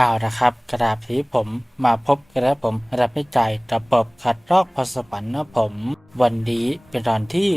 เอาละครับ กระดาษที่ผมมาพบกันแล้วผมรับไม่ใจระบบคัดลอกพอสวรรค์นะผม วันนี้เป็นตอนที่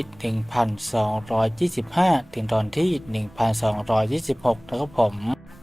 1225 ถึงตอนที่ 1226 นะครับผม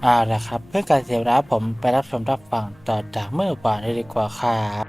เอาละครับ เพื่อการเสียเวลาผมไปรับชมรับฟังต่อจากเมื่อวานเลยดีกว่าครับ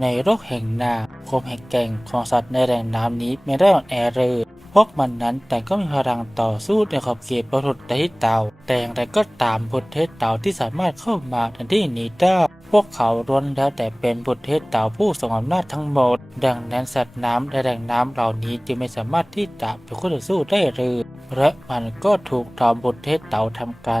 ในโลกแห่งนาคมแห่งแก่งของสัตว์ในแหล่งน้ำนี้ไม่ได้อ่อนแอเลย พวกมันนั้นแต่ก็มีพลังต่อสู้ในขอบเขตประทุษในที่เตาแต่อย่างไรก็ตามบุตรเทศเตาที่สามารถเข้ามาในที่นี้ได้พวกเขาล้วนแล้วแต่เป็นบุตรเทศเต่าผู้ทรงอำนาจทั้งหมด ดังนั้นสัตว์น้ำและแหล่งน้ำเหล่านี้จึงไม่สามารถที่จะเป็นคู่ต่อสู้ได้เลยและมันก็ถูกทอมบุตรเทศเต่าทำการ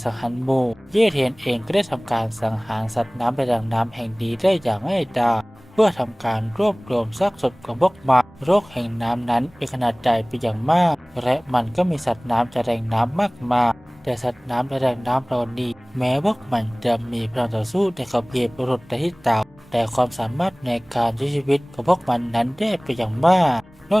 สังหารหมู่ เย่เทียนเองก็ได้ทำการสังหารสัตว์น้ำและแหล่งน้ำแห่งนี้ได้อย่างง่ายดายเพื่อทำการรวบรวมซากศพของพวกมัน โรคแห่งน้ำนั้นเป็นขนาดใหญ่เป็นอย่างมาก และมันก็มีสัตว์น้ำจากแหล่งน้ำมากมาย แต่สัตว์น้ำและแหล่งน้ำเหล่านี้แม้พวกมันจะมีพลังต่อสู้ในขอบเขตระทุษที่เต่าแต่ความสามารถในการใช้ชีวิตของพวกมันนั้นได้เป็นอย่างมาก นอ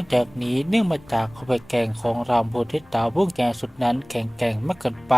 กจากนี้เนื่องมาจากขบแก่งของรามพูทิตเต่าผู้แก่สุดนั้นแข็งแกร่งมากเกินไป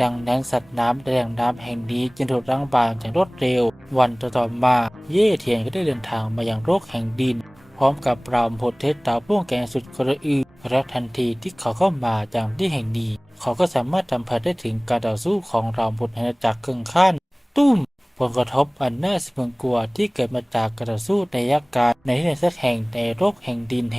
ดังนั้นสัตว์น้ำและแหล่งน้ำแห่งนี้จึงถูกรังบางอย่างรวดเร็ว วันต่อๆมา เย่เทียนก็ได้เดินทางมายังโลกแห่งดิน พร้อมกับรามโพเทสตาผู้แก่สุดคนอื่นและทันทีที่เขาเข้ามาอย่างที่แห่งนี้ เขาก็สามารถสัมผัสได้ถึงการต่อสู้ของรามพุทธนาจักรเครึ่งขั้นตุ้มผลกระทบอันน่าสะพรึงกลัวที่เกิดมาจากการต่อสู้ในยักษ์การในที่ไหนสักแห่งในโลกแห่งดินแ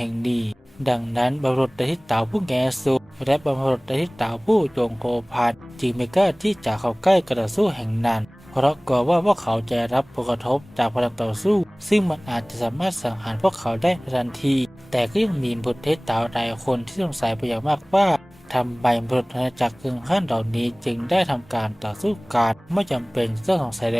ห่งนี้ดังนั้นบรุษในที่เต่าผู้แก่สุดและบรุษในที่เต่าผู้โจงโกพันจึงไม่กล้าที่จะเข้าใกล้การต่อสู้แห่งนั้น เพราะกลัวว่าพวกเขาจะรับผลกระทบจากพลังต่อสู้ ซึ่งมันอาจจะสามารถสังหารพวกเขาได้ทันที แต่ก็ยังมีบุตรเทศต่าหลายคนที่สงสัยไปอย่างมากว่าทำไมบุตรอาณาจักรกึ่งขั้นเหล่านี้จึงได้ทำการต่อสู้กันไม่จำเป็นต้องสงสัยเล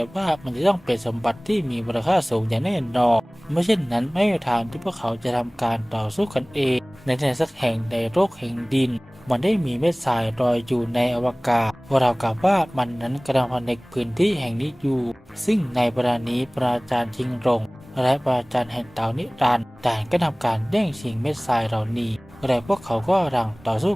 ยว่ามันจะต้องเป็นสมบัติที่มีมูลค่าสูงอย่างแน่นอนไม่เช่นนั้นไม่มีทางที่พวกเขาจะทำการต่อสู้กันเอง ในที่สักแห่งในโลกแห่งดิน มันได้มีเม็ดทรายลอยอยู่ในอวกาศว่าเรากับว่ามันนั้นกำลังผนึกพื้นที่แห่งนี้อยู่ ซึ่งในเวลานี้ปราจารย์ชิงรง และปราจารย์แห่งเตานิรันดร์ต่างก็ทำการแย่งชิงเม็ดทรายเหล่านี้และพวกเขาก็กำลังต่อสู้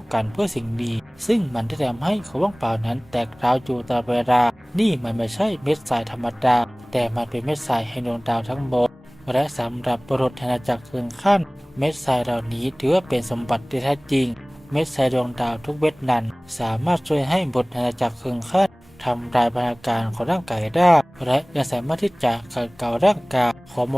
กันเพื่อสิ่งดีซึ่งมันได้ทำให้เขาว่างเปล่านั้นแตกร้าวอยู่ตลอดเวลา นี่มันไม่ใช่เม็ดทรายธรรมดา แต่มันเป็นเม็ดทรายแห่งดวงดาวทั้งหมด และสำหรับบุรุษอาณาจักรเคืองขั้น เม็ดทรายเหล่านี้ถือว่าเป็นสมบัติที่แท้จริง เม็ดทรายดวงดาวทุกเม็ดนั้น สามารถช่วยให้บุตรอาณาจักรเคืองขั้นทำลายพลังการของร่างกายได้ และยังสามารถที่จะขัดเกลาร่างกายของม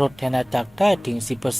รุษอาณาจักรได้ถึง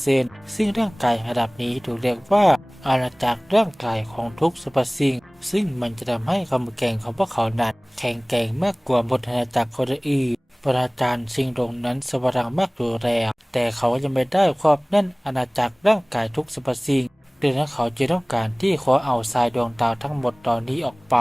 10%ซึ่งร่างกายระดับนี้ถูกเรียกว่าอาณาจักรร่างกายของทุกสรรพสิ่ง ซึ่งมันจะทำให้ความแกร่งของพวกเขานั้นแข็งแกร่งมากกว่ามรุษอาณาจักรคนอื่นปราจารย์ชิงดงนั้นสวรังมากอยู่แล้วแต่เขายังไม่ได้ครอบแน่นอาณาจักรร่างกายทุกสรรพสิ่ง ดังนั้นเขาจะต้องการที่ขอเอาทรายดวงดาวทั้งหมดตอนนี้ออกไป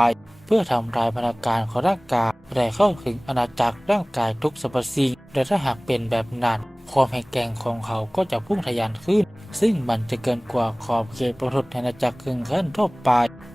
เพื่อทำลายพลังการของร่างกายและเข้าถึงอาณาจักรร่างกายทุกสรรพสิ่งและถ้าหากเป็นแบบนั้นความแข็งแกร่งของเขาก็จะพุ่งทะยานขึ้น ซึ่งมันจะเกินกว่าขอบเขตประทุษอาณาจักรครึ่งขั้นทั่วไป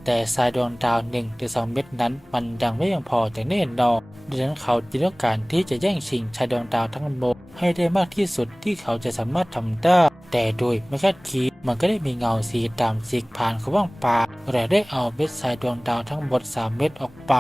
แต่ทรายดวงดาวหนึ่งหรือสองเม็ดนั้น มันยังไม่ยังพอจากแน่นอนดังนั้นเขาจึงต้องการที่จะแย่งชิงชายดวงดาวทั้งหมดให้ได้มากที่สุดที่เขาจะสามารถทำได้ แต่โดยไม่คาดคิดมันก็ได้มีเงาสีดำสีกผ่านเขาว่างปากและได้เอาเม็ดทรายดวงดาวทั้งหมดสามเม็ดออกไป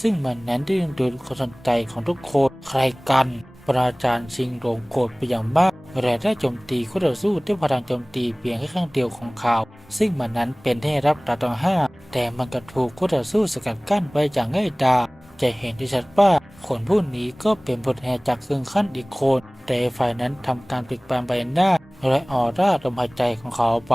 ซึ่งมันนั้นได้ดึงดูดความสนใจของทุกคนใครกัน ปราจารย์ชิงโรงโกรธไปอย่างมาก และได้โจมตีคู่ต่อสู้ด้วยพลังโจมตีเพียงแค่ข้างเดียวของเขา ซึ่งมันนั้นเป็นให้รับตาตองห้าแต่มันก็ถูกคู่ต่อสู้สกัดกั้นไว้อย่างง่ายดายจะเห็นที่ชัดว่าคนผู้นี้ก็เป็นบทแห่จากเครื่องขั้นอีกคน แต่ฝ่ายนั้นทำการปิดบังใบหน้าและออร่าลมหายใจของเขาไป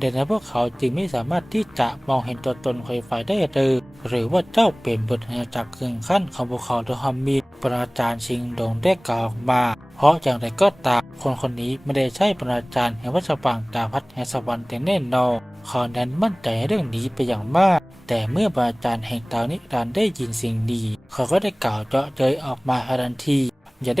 ดังนั้นพวกเขาจึงไม่สามารถที่จะมองเห็นตัวตนของฝ่ายได้เลยหรือว่าเจ้าเป็นบทแห่จากเครื่องขั้นของพวกเขาโดยความมีปราจารย์ชิงดงได้กล่าวออกมา เพราะอย่างไรก็ตามคนคนนี้ไม่ได้ใช่ปราจารย์แห่งวัชปังตาพัฒแห่งสวรรค์แต่แน่นอนเขานั้นมั่นใจในเรื่องนี้ไปอย่างมาก แต่เมื่อปราจารย์แห่งดาวนิรันได้ยินสิ่งนี้เขาก็ได้กล่าวเจาะเจยออกมาทันที อย่าไ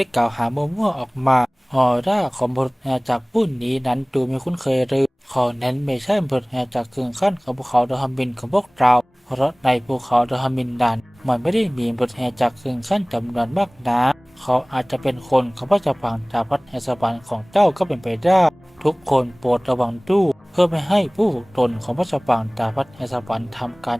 ด้กล่าวหามั่วๆออกมาออร่าของบุตรจากผู้นี้นั้นดูไม่คุ้นเคยเลยเขานั้นไม่ใช่บุตรจากเครื่องขั้นของภูเขาดอฮามินของพวกเราเพราะในภูเขาดอฮามินนั้นมันไม่ได้มีบุตรจากเครื่องขั้นจำนวนมากนะ เขาอาจจะเป็นคนของพระเจ้าพังจาพัฒแห่งสวรรค์ของเจ้าก็เป็นไปได้ ทุกคนโปรดระวังดูเพื่อไม่ให้ผู้ตนของพระชบังตาพัฒนสวรรค์ทำการ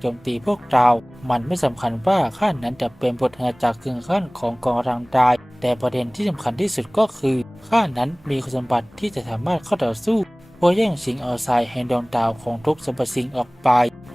โจมตีพวกเรา มันไม่สำคัญว่าข้านั้นจะเป็นบทแห่จากครึ่งขั้นของกองรังใดแต่ประเด็นที่สำคัญที่สุดก็คือข้านั้นมีคุณสมบัติที่จะสามารถเข้าต่อสู้เพื่อแย่งชิงเอาทรายแห่งดวงดาวของทุกสรรพสิ่งออกไป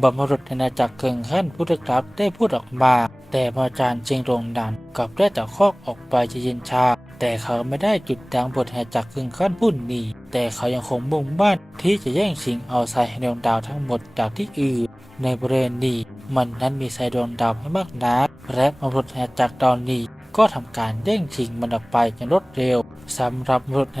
บรรพบุรุษอาณาจักรเคิงขั้นพุทธครับได้พูดออกมา แต่พระอาจารย์เจิงรงนันกลับได้ตะคอกออกไปจะเย็นชา แต่เขาไม่ได้จุดดังบทแห่จากครึ่งขั้นพุ่นนีแต่เขายังคงมุ่งมั่นที่จะแย่งชิงเอาทรายดวงดาวทั้งหมดจากที่อื่น ในบริเวณนี้มันนั้นมีทรายดวงดาวให้มากนักและมนุษแห่จากตอนนี้ก็ทำการแย่งชิงมันออกไปอย่างรวดเร็วสำหรับมนุษย์อา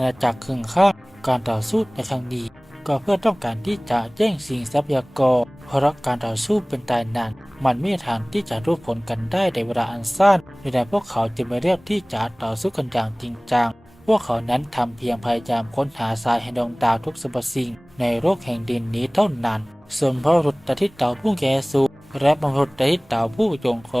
ณาจักรครึ่งขั้นการต่อสู้ในครั้งนี้ก็เพื่อต้องการที่จะแย่งชิงทรัพยากรเพราะการต่อสู้เป็นตายนาน มันไม่มีทางที่จะรู้ผลกันได้ในเวลาอันสั้นดังนั้นพวกเขาจึงไม่เรียกที่จะต่อสู้กันอย่างจริงจัง พวกเขานั้นทำเพียงพยายามค้นหาทรายแห่งดวงดาวทุกสรรพสิ่ง ในโลกแห่งดินนี้เท่านั้น ส่วนพระรุตที่เต่าผู้แกสูและบรรพุที่เต่าผู้จงคอ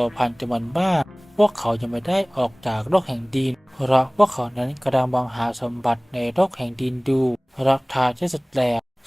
พันจำนวนมากพวกเขายังไม่ได้ออกจากโลกแห่งดิน เพราะพวกเขานั้นกำลังมองหาสมบัติในโลกแห่งดินดูราคาที่สุดแล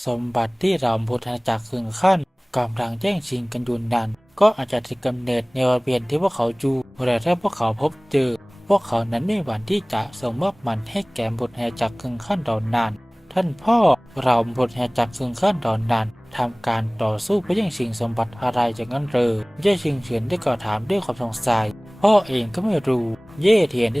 สมบัติที่เราพุทธจากครึ่งขั้นกำลังแย่งชิงกันอยู่นั้น ก็อาจจะถือกำเนิดในบริเวณที่พวกเขาอยู่แต่ถ้าพวกเขาพบเจอ พวกเขานั้นไม่หวั่นที่จะส่งมอบมันให้แก่บุตรแห่จากครึ่งขั้นดอนนาน ท่านพ่อเราบุตรแห่จากครึ่งขั้นดอนนานทำการต่อสู้เพื่อแย่งชิงสมบัติอะไรจากนั้นเลยเย่ชิงเฉียนได้ก่อถามด้วยความสงสัยพ่อเองก็ไม่รู้ เย่เทียนได้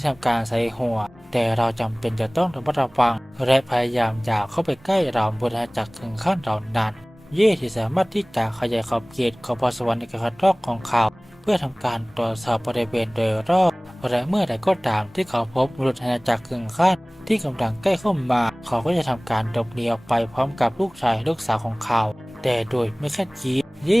ทำการใส่หัว แต่เราจำเป็นจะต้องระมัดระวัง และพยายามอย่าเข้าไปใกล้เราบุตรแห่จากขึงขั้นดอนนาน เย่ที่สามารถที่จะขยายขอบเขตของพรสวรรค์ในการคัดลอกของเขา เพื่อทำการตรวจสอบบริเวณโดยรอบและเมื่อใดก็ตามที่เขาพบมนุษย์อาณาจักรครึ่งขั้นที่กำลังใกล้เข้ามา เขาก็จะทำการหลบหนีออกไปพร้อมกับลูกชายลูกสาวของเขา แต่โดยไม่คาดคิดเย่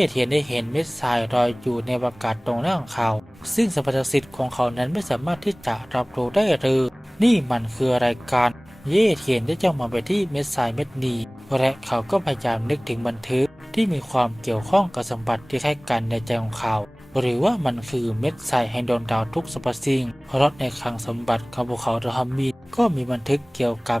เทียนได้เห็นเม็ดทรายลอยอยู่ในอากาศตรงหน้าของเขา ซึ่งสัมผัสสิทธิ์ของเขานั้นไม่สามารถที่จะรับรู้ได้เลยนี่มันคืออะไรกัน เย่เทียนได้จ้องมองไปที่เม็ดทรายเม็ดนี้ และเขาก็พยายามนึกถึงบันทึกที่มีความเกี่ยวข้องกับสมบัติที่คล้ายกันในใจของเขา หรือว่ามันคือเม็ดทรายแห่งดวงดาวทุกสรรพสิ่ง เพราะในคลังสมบัติของภูเขาดามิดก็มีบันทึกเกี่ยวกับ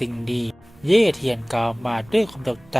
สิ่งดี เย่เทียนกล่าวมาด้วยความตกใจ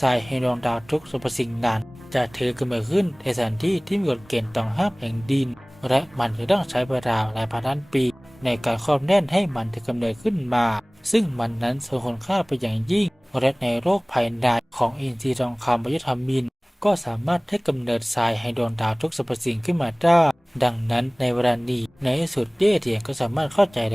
ทรายแห่งดวงดาวทุกสรรพสิ่งนั้น จะถือกำเนิดขึ้นในสถานที่ที่มีกฎเกณฑ์ต้องห้ามแห่งดิน และมันจะต้องใช้เวลาหลายพันล้านปี ในการครอบแน่นให้มันถือกำเนิดขึ้นมา ซึ่งมันนั้นทรงคุณค่าไปอย่างยิ่ง และในโลกภายในของอินทรีย์ทองคำวิทามิน ก็สามารถให้กำเนิดทรายให้ดวงดาวทุกสรรพสิ่งขึ้นมาได้ ดังนั้นในเวลานี้ในที่สุดเย่เทียนก็สามารถเข้าใจแ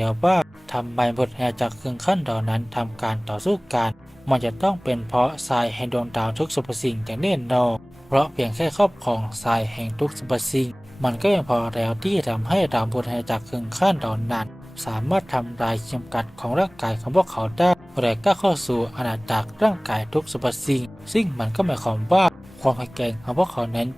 ล้วว่าทำไมบทแห่จากเครื่องขั้นดอนนั้นทำการต่อสู้กัน มันจะต้องเป็นเพราะทรายแห่งดวงดาวทุกสรรพสิ่งอย่างแน่นอนเพราะเพียงแค่ครอบครองทรายแห่งทุกสรรพสิ่ง มันก็ยังพอแล้วที่ทำให้ดาวบทแห่จากเครื่องขั้นดอนนั้น สามารถทำลายจำกัดของร่างกายของพวกเขาได้และก็เข้าสู่อาณาจักรร่างกายทุกสรรพสิ่ง ซึ่งมันก็หมายความว่าความแข็งแกร่งของพวกเขานั้น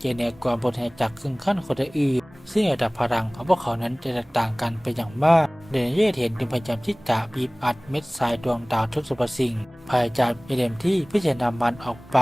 จะเหนือกว่าบทแห่จากครึ่งขั้นคนอื่นซึ่งระดับพลังของพวกเขานั้นจะแตกต่างกันไปอย่างมาก เดนเย่เห็นจึงพยายามที่จะบีบอัดเม็ดทรายดวงดาวทุกสรรพสิ่งพายจามไปเต็มที่พื่อจะนำมันออกไป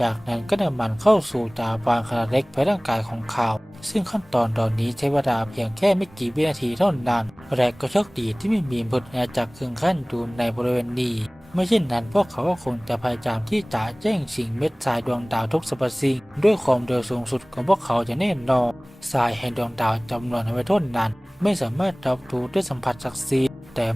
จากนั้นก็นำมันเข้าสู่ตาบางขนาดเล็กภายในร่างกายของเขาซึ่งขั้นตอนตอนนี้ใช้เวลาเพียงแค่ไม่กี่วินาทีเท่านั้นและก็โชคดีที่ไม่มีบทแห่จากเครึ่องขั้นอยู่ในบริเวณนี้ไม่เช่นนั้นพวกเขาก็คงจะพยายามที่จะแย่งชิงเม็ดทรายดวงดาวทุกสรรพสิ่งด้วยความเร็วสูงสุดของพวกเขาอย่างแน่นอนทรายแห่งดวงดาวจำนวนไว้เท่านั้น ไม่สามารถรับรู้ด้วยสัมผัสศักดิ์สิทธิ์แต่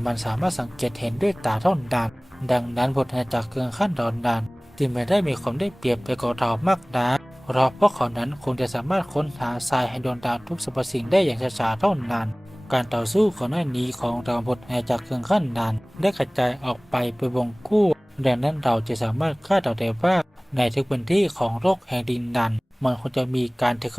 มันสามารถสังเกตเห็นด้วยตาเท่านั้นดังนั้นบทแห่จากเครื่องขั้นดอนนั้นจึงไม่ได้มีความได้เปรียบไปกว่าเรามากนักเพราะพวกเขานั้นคงจะสามารถค้นหาทรายแห่งดวงดาวทุกสรรพสิ่งได้อย่างช้าๆเท่านั้นการต่อสู้ของหน้านี้ของดาวบทแห่จากเครื่องขั้นนั้นได้กระจายออกไปเป็นวงคู่ดังนั้นเราจะสามารถคาดเดาได้ว่าในทุกพื้นที่ของโลกแห่งดินนั้นมันคงจะมีการถือก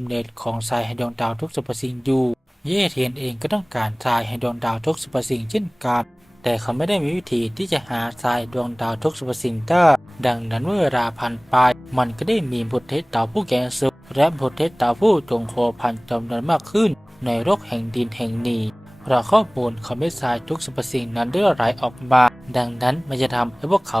ำเนิดของทรายแห่งดวงดาวทุกสรรพสิ่งอยู่ เย่เทียนเองก็ต้องการทรายแห่งดวงดาวทุกสรรพสิ่งเช่นกัน แต่เขาไม่ได้มีวิธีที่จะหาทรายดวงดาวทุกสรรพสิ่งได้ดังนั้นเมื่อเวลาผ่านไป มันก็ได้มีบุตรเทศเต่าผู้แก่สุดและบุตรเทศเต่าผู้จงโคพันจำนวนมากขึ้น ในโลกแห่งดินแห่งนี้เพราะข้อมูลของเม็ดทรายทุกสรรพสิ่งนั้นได้ไหลออกมา ดังนั้นมันจะทำให้พวกเขา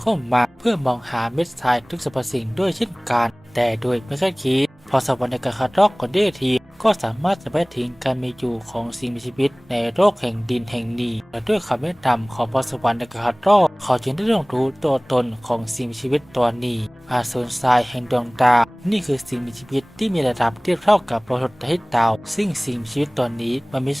เข้ามา เพื่อมองหาเม็ดทรายทุกสรรพสิ่งด้วยเช่นกัน แต่โดยไม่คาดคิด พอสวรรค์ในการคัดลอกของเดที ก็สามารถจะไปถึงการมีอยู่ของสิ่งมีชีวิตในโลกแห่งดินแห่งนี้และด้วยคำแนะนำของพระสวรรค์ในการรอดเขาจึงได้เรียนรู้ตัวตนของสิ่งมีชีวิตตัวนี้อาสูรทรายแห่งดวงดาวนี่คือสิ่งมีชีวิตที่มีระดับเทียบเท่ากับพระพุทธหิตดาว ซึ่งสิ่งมีชีวิตตัวนี้มันมีลัก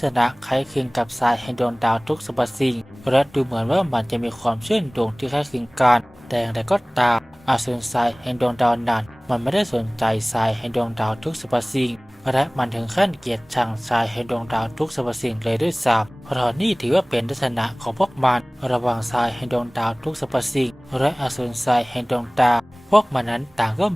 ษณะคล้ายคลึงกับทรายแห่งดวงดาวทุกสรรพสิ่งและดูเหมือนว่ามันจะมีความเชื่อมโยงที่คล้ายคลึงกันแต่อย่างไรก็ตามอาสูรทรายแห่งดวงดาวนั้นมันไม่ได้สนใจทรายแห่งดวงดาวทุกสรรพสิ่ง และมันถึงขั้นเกลียดชังทรายแห่งดวงดาวทุกสรรพสิ่งเลยด้วยซ้ำเพราะนี่ถือว่าเป็นลักษณะของพวกมันระว่างทรายแห่งดวงดาวทุกสรรพสิ่งและอสูรทรายแห่งดวงดาวพวกมันนั้นต่างก็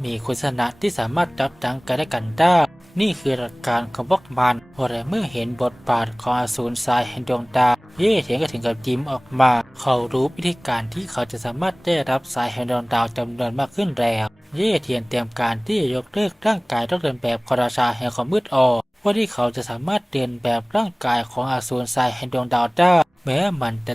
มีคุณลักษณะที่สามารถรับจังกันและกันได้นี่คือหลักการของพวกมันและเมื่อเห็นบทบาทของอสูรทรายแห่งดวงดาวเย่เถียงก็ถึงกับยิ้มออกมา เขารู้วิธีการที่เขาจะสามารถได้รับสายแห่งดวงดาวจำนวนมากขึ้นแล้ว เย่เทียนเตรียมการที่จะยกเลิกร่างกายต้องเดินแบบคอราชาแห่งความมืดออกเพื่อที่เขาจะสามารถเดินแบบร่างกายของอาสูรทรายแห่งดวงดาวได้แม้มันจะ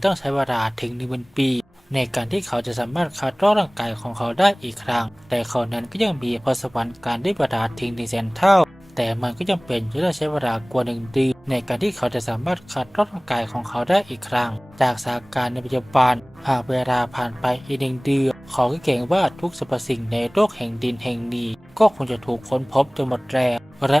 ต้องใช้เวลาถึงหนึ่งพันปี ในการที่เขาจะสามารถคัดลอกร่างกายของเขาได้อีกครั้ง แต่เขานั้นก็ยังมีพรสวรรค์การได้ประดาถึงหนึ่งแสนเท่า แต่มันก็ยังเป็นที่ต้องใช้เวลากว่าหนึ่งเดือนในการที่เขาจะสามารถคัดลอกร่างกายของเขาได้อีกครั้ง จากสาการในปัจจุบันหากเวลาผ่านไปอีกหนึ่งเดือน ขาก็เก่งว่าทุกสรรพสิ่งในโลกแห่งดินแห่งนี้ ก็คงจะถูกค้นพบจนหมดแรงและ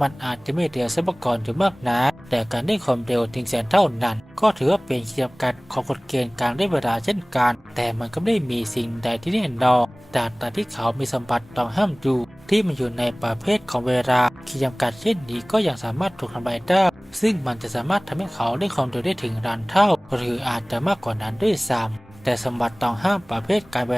มันอาจจะไม่เหลือทรัพยากรอยู่มากนักแต่การได้ความเร็วถึงแสนเท่านั้น ก็ถือว่าเป็นขีดจำกัดของกฎเกณฑ์การได้เวลาเช่นกัน แต่มันก็ไม่ได้มีสิ่งใดที่แน่นอนแต่ตามที่เขามีสมบัติต้องห้ามอยู่ ที่มันอยู่ในประเภทของเวลาขีดจำกัดเช่นนี้ก็ยังสามารถถูกทำลายได้ ซึ่งมันจะสามารถทำให้เขาได้ความเร็วได้ถึงรันเท่า หรืออาจจะมากกว่านั้นด้วยซ้ำ แต่สมบัติต้องห้ามประเภทการเว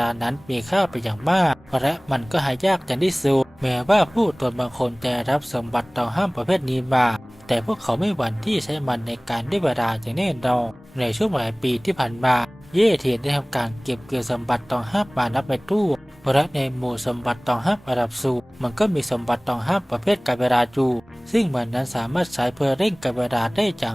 ลานั้นมีค่าเป็นอย่างมาก และมันก็หายากจังที่สุดแม้ว่าผู้ตรวจบางคนจะรับสมบัติต้องห้ามประเภทนี้มา แต่พวกเขาไม่หวั่นที่ใช้มันในการได้เวลาอย่างแน่นอนในช่วงหลายปีที่ผ่านมา เย่เทียนได้ทำการเก็บเกี่ยวสมบัติต้องห้ามมานับไม่ถ้และในหมู่สมบัติต้องห้ามระดับสูงมันก็มีสมบัติต้องห้ามประเภทการเวลาอยู่ซึ่งมันนั้นสามารถใช้เพื่อเร่งการเวลาได้อย่าง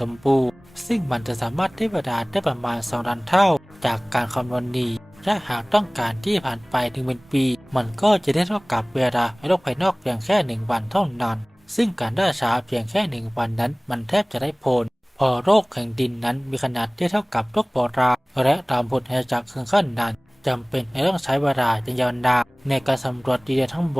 สมบูรณ์ ซึ่งมันจะสามารถได้เวลาได้ประมาณ2ล้านเท่า จากการคำนวณนี้ถ้าหากต้องการที่ผ่านไปถึงเป็นปี มันก็จะได้เท่ากับเวลาในโลกภายนอกเพียงแค่หนึ่งวันเท่านั้น ซึ่งการได้ช้าเพียงแค่หนึ่งวันนั้น มันแทบจะได้ผลพอโรคแห่งดินนั้นมีขนาดที่เท่ากับโรคโบราณและตามผลแห่งจากเครื่องขั้นนั้นจำเป็นในต้องใช้เวลาอย่างยาวนานในการสำรวจดีเดนทั้งหม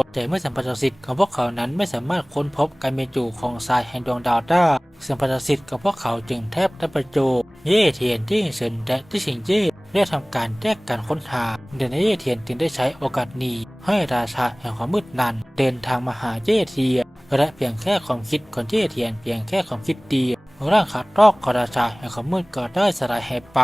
ดแต่เมื่อสัมพันธสิทธิ์ของพวกเขานั้นไม่สามารถค้นพบการมีอยู่ของทรายแห่งดวงดาวได้สัมพันธสิทธิ์ของพวกเขาจึงแทบได้ประโจม เย่เทียนที่เซินและที่สิงเย่ได้ทำการแยกการค้นหาเดนเย่เทียนจึงได้ใช้โอกาสนี้ ให้ราชาแห่งความมืดนั้น เดินทางมาหาเย่เทียนและเพียงแค่ความคิดของเย่เทียนเพียงแค่ความคิดเดียวร่างขัดรอกของราชาแห่งความมืดก็ได้สลายหายไป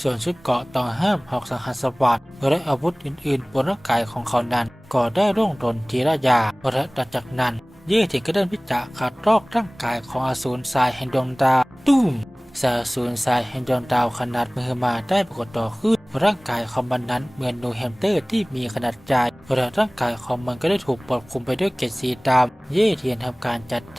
ส่วนชุดเกาะต้องห้ามหอกสังหารสวัสดิ์และอาวุธอื่นๆ บนร่างกายของเขานั้น ก็ได้ร่วงหล่นทีละยาและหลังจากนั้น เย่ถึงก็เดินพิจารขัดรอกร่างกายของอสูรทรายแห่งดวงดาวตุ้ม สาสูนทรายแห่งดวงดาวขนาดมหึมาได้ปรากฏต่อขึ้นร่างกายของมันนั้นเหมือนหนูแฮมสเตอร์ที่มีขนาดใหญ่และร่างกายของมันก็ได้ถูกปกคลุมไปด้วยเกล็ดสีดำเย่เทียนทำการจัดแ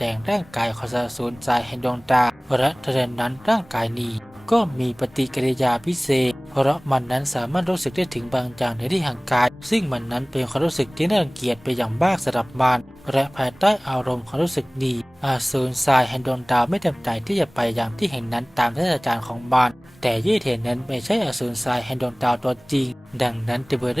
ต่งร่างกายของสาสูนทรายแห่งดวงดาวและทันนั้นร่างกายนี้ ก็มีปฏิกิริยาพิเศษ เพราะมันนั้นสามารถรู้สึกได้ถึงบางอย่างในที่ห่างไกายซึ่งมันนั้นเป็นความรู้สึกที่น่ารังเกียจไปอย่างมากสำหรับมัน และภายใต้อารมณ์ความรู้สึกนี้อาสูรทรายแห่งดวงดาวไม่เต็มใจที่จะไปอย่างที่แห่งนั้นตามท่านอาจารย์ของมันแต่เย่เทียนนั้นไม่ใช่อสูรทรายแห่งดวงดาวตัวจริง ดังนั้นจะเป็นเ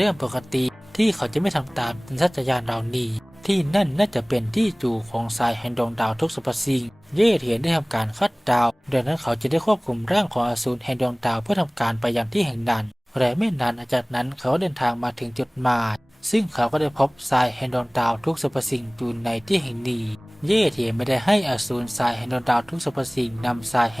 รื่องปกติที่เขาจะไม่ทำตามสัญชาตญาณเหล่านี้ ที่นั่นน่าจะเป็นที่จู่ของทรายแห่งดวงดาวทุกสรรพสิ่ง เย่เทียนได้ทำการคัดดาว ดังนั้นเขาจะได้ควบคุมร่างของอสูรแห่งดวงดาวเพื่อทำการไปยังที่แห่งนั้นและไม่นานจากนั้นเขาเดินทางมาถึงจุดหมาย ซึ่งเขาก็ได้พบทรายแห่งดวงดาวทุกสรรพสิ่งอยู่ในที่แห่งนี้ เย่เทียไม่ได้ให้อสูรทรายแห่งดวงดาวทุกสรรพสิ่งนำทรายแห่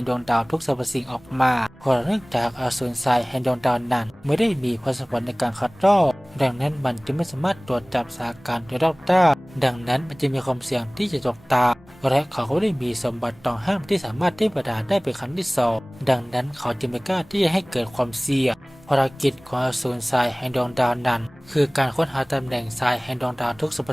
งดวงดาวทุกสรรพสิ่งออกมาเพราะเนื่องจากอสูรทรายแห่งดวงดาวนั้น ไม่ได้มีพรสวรรค์ในการคัดลอกดังนั้นมันจึงไม่สามารถตรวจจับสาการโดยรอบได้ดังนั้นมันจะมีความเสี่ยงที่จะตกตาและเขาก็ได้มีสมบัติต้องห้ามที่สามารถได้ประดาได้เป็นครั้งที่สองดังนั้นเขาจึงไม่กล้าที่จะให้เกิดความเสี่ยง ภารกิจของอสูรทรายแห่งดวงดาวนั้น คือการค้นหาตำแหน่งทรายแห่งดวงดาวทุกสรรพ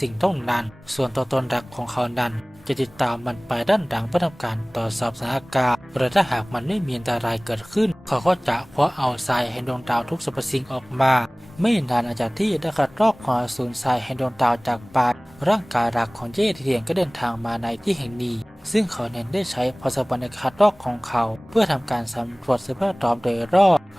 สิ่งเท่านั้น ส่วนตัวตนหลักของเขานั้น จะติดตามมันไปด้านหลังเพื่อทำการตรวจสอบสถานการณ์หรือถ้าหากมันไม่มีอันตรายเกิดขึ้น เขาก็จะคว้าเอาทรายแห่งดวงดาวทุกสรรพสิ่งออกมา ไม่นานหลังจากที่ได้คัดลอกของอสูรทรายแห่งดวงดาวจากปาดร่างกายหลักของเย่เทียนก็เดินทางมาในที่แห่งนี้ ซึ่งเขาเน้นได้ใช้พอสวรรค์คาร์ดอกของเขา เพื่อทำการสำรวจสภาพรอบโดยรอบ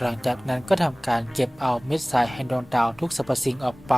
หลังจากนั้นก็ทำการเก็บเอาเม็ดทรายแห่งดวงดาวทุกสรรพสิ่งออกไป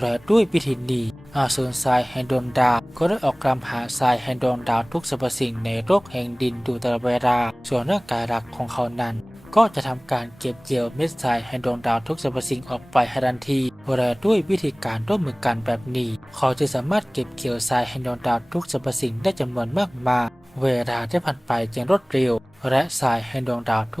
และด้วยวิธีนี้อาสูรทรายแห่งดวงดาวก็ได้ออกกำหาทรายแห่งดวงดาวทุกสรรพสิ่งในโลกแห่งดินดูตลอดเวลาส่วนร่างกายหลักของเขานั้น ก็จะทำการเก็บเกี่ยวเม็ดทรายแห่งดวงดาวทุกสรรพสิ่งออกไปให้ทันทีและด้วยวิธีการร่วมมือกันแบบนี้ เขาจะสามารถเก็บเกี่ยวทรายแห่งดวงดาวทุกสรรพสิ่งได้จำนวนมากมายเวลาได้ผ่านไปอย่างรวดเร็ว และทรายแห่งดวงดาวทุ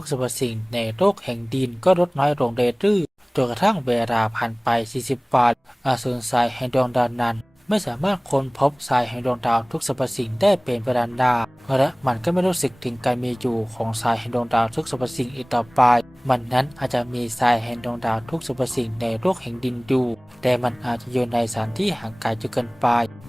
กสรรพสิ่งในโลกแห่งดินก็ลดน้อยลงเรื่อยๆจนกระทั่งเวลาผ่านไป 40 วันอาสูรทรายแห่งดวงดาวนั้น ไม่สามารถค้นพบทรายแห่งดวงดาวทุกสรรพสิ่งได้เป็นเวลานดาและมันก็ไม่รู้สึกถึงการมีอยู่ของทรายแห่งดวงดาวทุกสรรพสิ่งอีกต่อไป มันนั้นอาจจะมีทรายแห่งดวงดาวทุกสรรพสิ่งในโลกแห่งดินอยู่แต่มันอาจจะอยู่ในสถานที่ห่างไกลจนเกินไป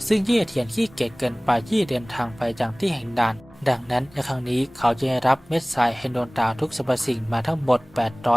ซึ่งเย่เทียนขี้เกียจเกินไปที่เดินทางไปจากที่แห่งนั้นดังนั้นในครั้งนี้เขาจะได้รับเม็ดทรายแห่งดวงดาวทุกสรรพสิ่งมาทั้งหมด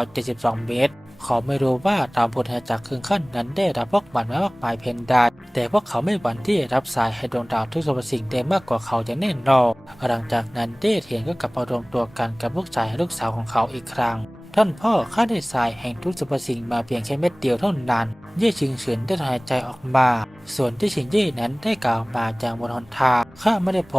872 เม็ดเขาไม่รู้ว่าดาวพุทธจากครึ่งขั้นนั้นได้รับพวกมันมามากมายเพียงใด แต่พวกเขาไม่หวั่นที่จะรับสายให้ดวงดาวทุกสรรพสิ่งได้มากกว่าเขาอย่างแน่นอนหลังจากนั้นเดเทียนก็กลับมารวมตัวกันกับลูกชายและลูกสาวของเขาอีกครั้ง ท่านพ่อข้าได้ทรายแห่งทุกสรรพสิ่งมาเพียงแค่เม็ดเดียวเท่านั้น เย่ชิงเฉินได้หายใจออกมา ส่วนที่ชิงเย่นั้นได้กล่าวมาจากบนหนทางข้าไม่ได้พ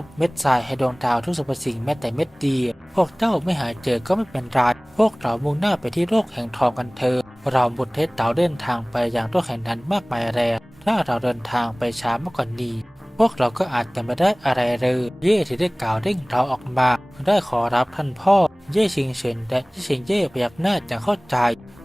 บเม็ดทรายให้ดวงดาวทุกสรรพสิ่งแม้แต่เม็ดเดียวพวกเจ้าไม่หาเจอก็ไม่เป็นไรพวกเรามุ่งหน้าไปที่โลกแห่งทองกันเถอะเราบุตรเทศเต่าเดินทางไปอย่างโลกแห่งนั้นมากมายแล้ว ถ้าเราเดินทางไปช้ามากกว่านี้ พวกเราก็อาจจะไม่ได้อะไรเลยเย่ที่ได้กล่าวเร่งเราออกมา ได้ขอรับท่านพ่อ เย่ชิงเฉินและเย่ชิงเย่พยักหน้าจะเข้าใจ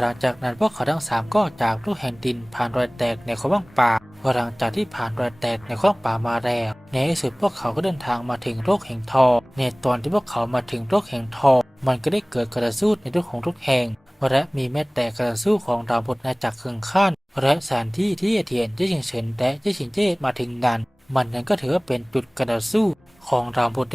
หลังจากนั้นพวกเขาทั้งสามก็จากลูกแห่งดินผ่านรอยแตกในความว่างป่าหลังจากที่ผ่านรอยแตกในความป่ามาแล้วในที่สุดพวกเขาก็เดินทางมาถึงโลกแห่งทองในตอนที่พวกเขามาถึงโลกแห่งทองมันก็ได้เกิดกระสู้ในทุกของทุกแห่งและมีแม้แต่การสู้ของดาวพุธนาจักเครื่องขั้น และสถานที่ที่เทียนเจ้าชิงเฉินและเจ้าชิงเจ้มาถึงนั้นมันนั้นก็ถือว่าเป็นจุดกระสู้ของดาวพุทธเด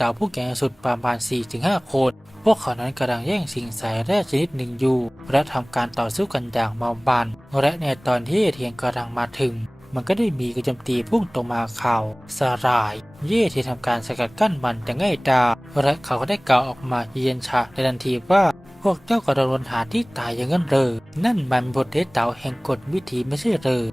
ดาวผู้แก่สุดประมาณ 4-5 คน พวกเขานั้นกำลังแย่งสิ่งสายแร่ชนิดหนึ่งอยู่ และทำการต่อสู้กันอย่างเมาบัน และในตอนที่เทียนกำลังมาถึง มันก็ได้มีกระจมตีพุ่งตรงมาเขาสลาย เย่ที่ทำการสกัดกั้นมันจะง่ายดายและเขาก็ได้กล่าวออกมาเย็นชาในทันทีว่า พวกเจ้ากระโดดหาที่ตายอย่างนั้นเลยนั่นมันบทเทศเต่าแห่งกฎวิถีไม่ใช่เลย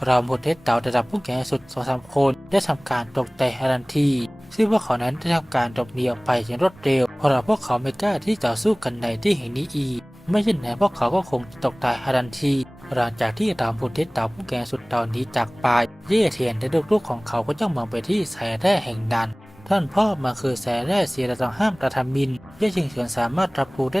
เราบทเทศเต่าระดับผู้แก่สุดสองสามคนได้ทำการตกแต่ทันทีซึ่งพวกเขานั้นได้ทำการหลบหนีออกไปอย่างรวดเร็ว เพราะพวกเขาไม่กล้าที่ต่อสู้กันในที่แห่งนี้อีก ไม่เช่นนั้นพวกเขาก็คงจะตกตายทันทีหลังจากที่รามพุทธเทศเต่าผู้แก่สุดตอนนี้จากไป เย่เทียนและลูกๆของเขาก็จ้องมองไปที่สายแร่แห่งนั้น ท่านพ่อมันคือแสแร่เสียระต้องห้ามกระทำมินเย่ชิงเฉินสามารถรับรู้ได้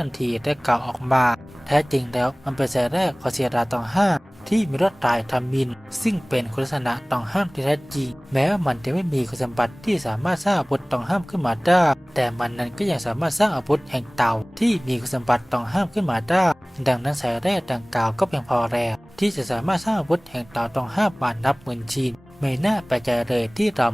ทันทีและกล่าวออกมา แท้จริงแล้วมันเป็นแสแร่ของเสียราตองห้ามที่มีรสตายทำมิน ซึ่งเป็นคุณลักษณะต้องห้ามที่แท้จริง แม้ว่ามันจะไม่มีคุณสมบัติที่สามารถสร้างอาวุธต้องห้ามขึ้นมาได้แต่มันนั้นก็ยังสามารถสร้างอาวุธแห่งเต่าที่มีคุณสมบัติต้องห้ามขึ้นมาได้ดังนั้นสายแร่ดังกล่าวก็เพียงพอแล้วที่จะสามารถสร้างอาวุธแห่งเต่าต้องห้ามมานับหมื่นชิ้น ไม่น่าแปลกใจเลยที่ราม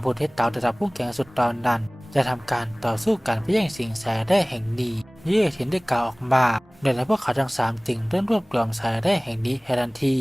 พุทธเทศเต่าระดับผู้แข่งสุดตอนนั้น จะทำการต่อสู้กันเพื่อแย่งสิ่งสายแร่แห่งนี้เย่เห็นได้กล่าวออกมาโดยแล้วพวกเขาทั้งสามจึงเริ่มรวบรวมสายแร่แห่งนี้ให้ทันที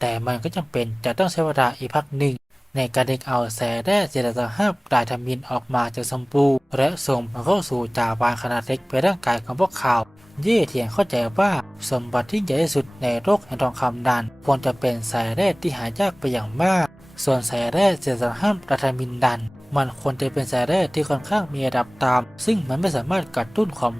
แต่มันก็จำเป็นจะต้องใช้เวลาอีกพักหนึ่ง ในการดึงเอาแสแร่เจรจาห้าปลายทามินออกมาจากสมปูและส่งมันเข้าสู่จาวานขนาดเล็กไปร่างกายของพวกเขาเย่เทียนเข้าใจว่าสมบัติที่ใหญ่ที่สุดในโลกแห่งทองคำนั้นควรจะเป็นสายแร่ที่หายากไปอย่างมาก ส่วนสายแร่เจรจาห้ามปลายทามินดัน มันควรจะเป็นสายแร่ที่ค่อนข้างมีระดับตาม ซึ่งมันไม่สามารถกระตุ้นความ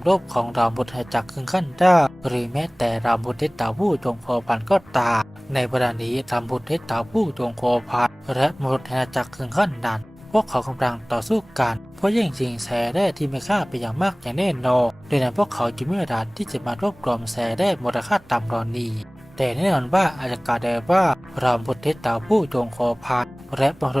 โลภของรามบุตรจากครึ่งขั้นได้ หรือแม้แต่รามบุตรเต่าผู้จงโคพันก็ตามในเวลานี้รามบุตรเต่าผู้จงโคพันและมนุษย์จากครึ่งขั้นนั้นพวกเขากำลังต่อสู้กันเพราะแย่งชิงแสแร่ที่มีค่าไปอย่างมากอย่างแน่นอนดังนั้นพวกเขาจึงไม่อาจที่จะมารวบรวมแสแร่มูลค่าต่ำเหล่านี้ แต่แน่นอนว่าอาจจะกล่าวได้ว่าราบุตรเทศเต่าผู้จงคอพานและมนุ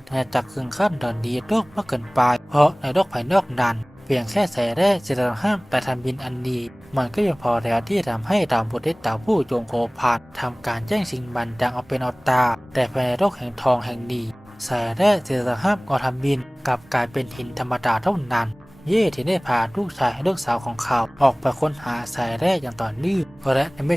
ษย์อาณาจักรครึ่งขั้นดอนนี้โลกมากเกินไป เพราะในโลกภายนอกนั้น เพียงแค่แสแร่จะต้องห้ามแต่ทำบินอันนี้มันก็ยังพอแล้วที่ทำให้ดาวบุตรเทศเต่าผู้จงโคพานทำการแย่งชิงมันดังเอาเป็นเอาตา แต่ภายในโลกแห่งทองแห่งนี้แสแร่จะต้องห้ามกอทำบินกลับกลายเป็นหินธรรมดาเท่านั้น เย่ที่ได้พาลูกชายและลูกสาวของเขาออกไปค้นหาสายแร่อย่างต่อเนื่องและในไม่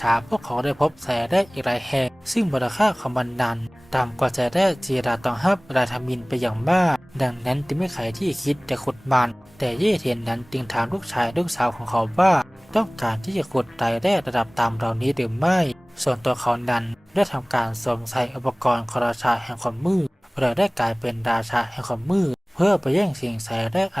ช้าพวกเขาได้พบสายแร่อีกหลายแห่งซึ่งมูลค่าของมันนั้นต่ำกว่าจะได้จีราตองฮับราทามินไปอย่างมากดังนั้นจึงไม่ใครที่คิดจะขุดมัน แต่เย่เทียนนั้นจึงถามลูกชายลูกสาวของเขาว่า ต้องการที่จะขุดไตรแร่ระดับต่ำเหล่านี้หรือไม่ ส่วนตัวเขานั้นได้ทำการสวมใส่อุปกรณ์คราชาแห่งความมืดเพื่อได้กลายเป็นราชาแห่งความมืด เพื่อไปแย่งสิ่งใส่แรกอา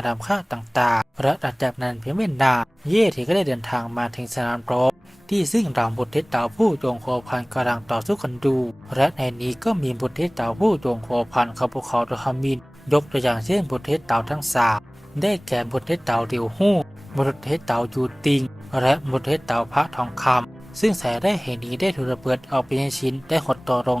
ดัมค่าต่างๆและหลังจากนั้นเพียงไม่นานเย่ทีก็ได้เดินทางมาถึงสนามรบที่ซึ่งเหล่าบุตรเทเต่าผู้จงโคพันกำลังต่อสู้กันดู และในนี้ก็มีบุตรเทเต่าผู้จงโคพันขาภูเขาโดฮามิน ยกตัวอย่างเช่นบุตรเทเต่าทั้งสามได้แก่บุตรเทเต่าเดียวหู้บุตรเทเต่ายูติง และบุตรเทเต่าพระทองคำซึ่งแสได้แห่งนี้ได้ถูกระเบิดออกเป็นชิ้นได้หดตัวลง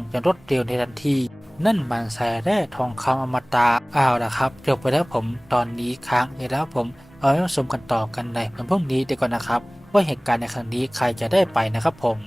อย่างรวดเร็วในทันที นั่นมันสแร่ทองคำอมตะอ้าวละครับจบไปแล้วผมตอนนี้ค้างไปแล้วผมเอาไว้ชมกันต่อกันในวันพรุ่งนี้ดีกว่านะครับ ว่าเหตุการณ์ในครั้งนี้ใครจะได้ไปนะครับผม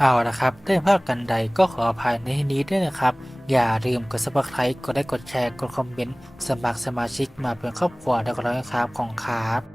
เอาละครับได้ภาพกันใดก็ขออภัยในที่นี้ด้วยนะครับ อย่าลืมกด subscribe กดไลค์กดแชร์กดคอมเมนต์สมัครสมาชิกมาเป็นครอบครัวดียวกันแล้วนะครับของครับ